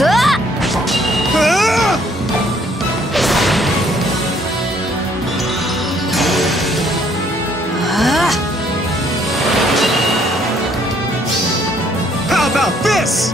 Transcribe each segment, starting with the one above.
How about this?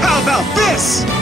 How about this?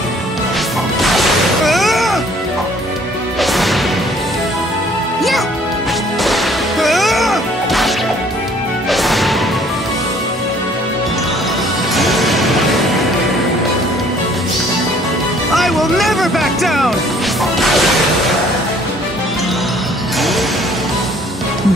Never back down!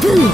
Boo!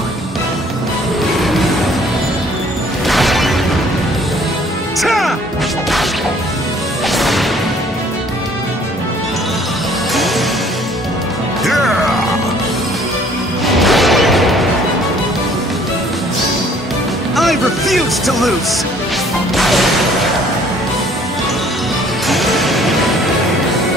Ta! Yeah! I refuse to lose!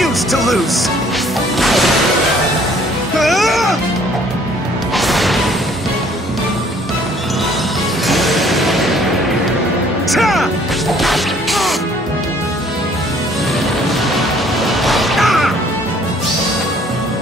Refuse to lose!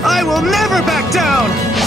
I will never back down!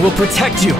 Will protect you.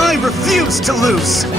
I refuse to lose!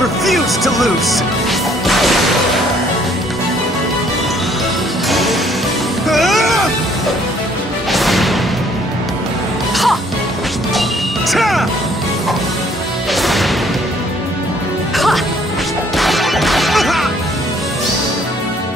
Refuse to lose!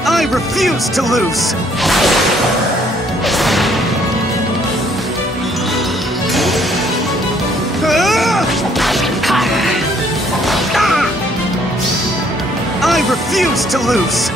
I refuse to lose! Refuse to lose!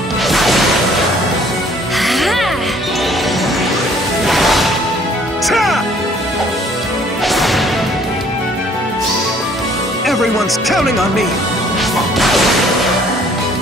Everyone's counting on me!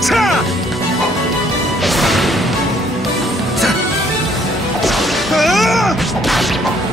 Ta! Ah!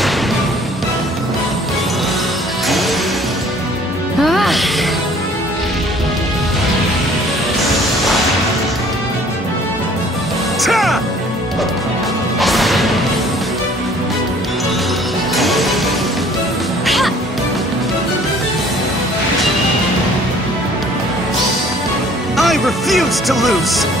Refuse to lose!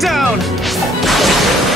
down!